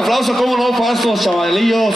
aplauso, como no, para estos chavalillos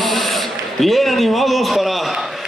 bien animados para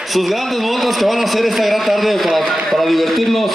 sus grandes montas que van a hacer esta gran tarde para, para divertirlos,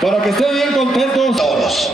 para que estén bien contentos. Todos.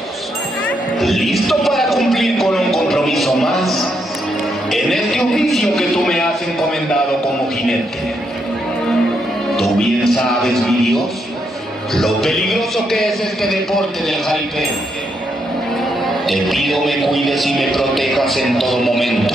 ¿Listo para cumplir con un compromiso más? En este oficio que tú me has encomendado como jinete. Tú bien sabes, mi Dios, lo peligroso que es este deporte del jaripeo. Te pido me cuides y me protejas en todo momento.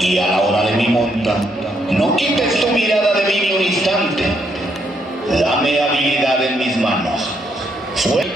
Y a la hora de mi monta, no quites tu mirada de mí ni un instante. Dame habilidad en mis manos. Fue.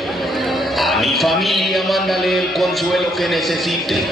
A mi familia mándale el consuelo que necesite.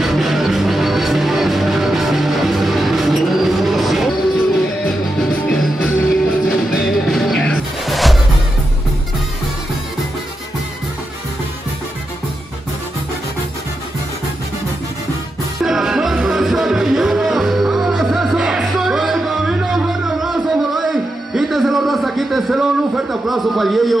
El Yello.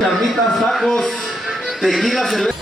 Carnitas, tacos, tequila, cerveza.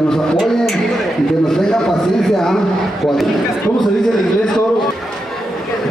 Que nos apoyen y que nos tengan paciencia. ¿ah? ¿Cómo se dice en inglés, toro?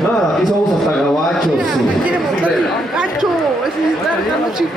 Nada, aquí somos hasta gabachos. quiere montar el gacho, ese está dejando chico.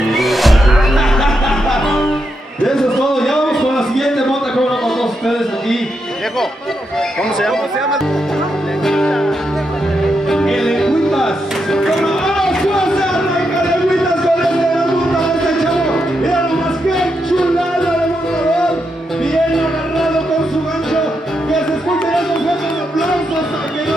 De eso es todo. Ya vamos con la siguiente monta con todos ustedes aquí. ¿Cómo se llama? ¿Cómo se llama?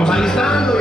Vamos alistando,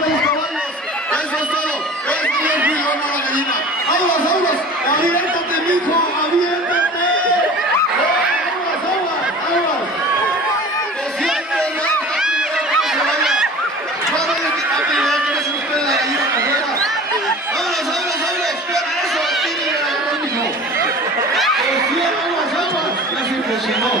chingón.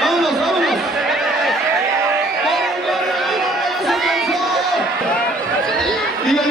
Vámonos, vámonos.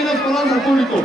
Unas palabras al público.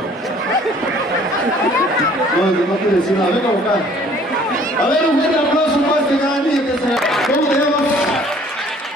No, no decir nada. Venga, acá. A ver, un fuerte aplauso para este gran que se... ¿Cómo te llamas?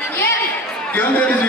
Daniel. ¿Qué onda eres?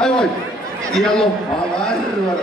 Ahí voy. Tíralo. Ah, bárbaro.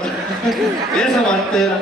Esa mantera.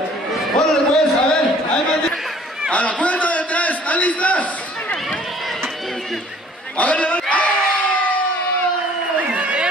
Órale, pues, a ver, ahí va. A la cuenta de tres, ¿están listas? A ver, levanta.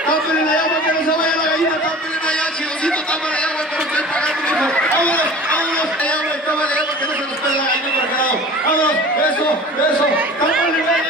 Tápenle la llama que no se vaya la gallina, tápenle allá, chilocito, tápenle llama que no estén pagando. Vámonos, vámonos, la llama, tápenle la llama que no se nos pegue la gallina por acá. Vámonos, eso, eso, tápenle llama.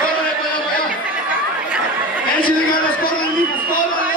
Córrele para allá, para allá. Échale ganas, córrele, niños, córrele.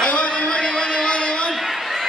Ahí van, ahí van, ahí van, ahí van, ahí van.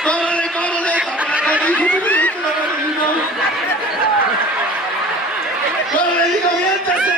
Córrele, córrele. ¡Córrele, hijo, viéntese!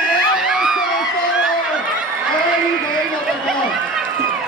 ¡Ay, hijo, venga para acá!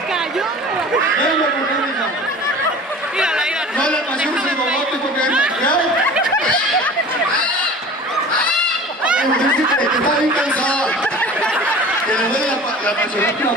Cayó. No le pasemos el bobote porque... Dice que que. Que le la, la pachorrata y la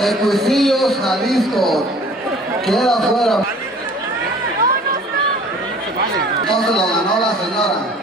De Cuisillos, Jalisco. Queda fuera. Entonces lo ganó la señora.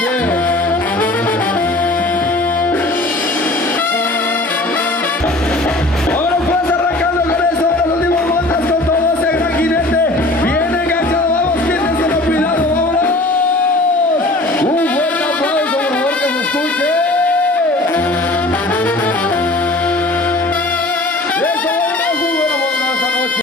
Yeah.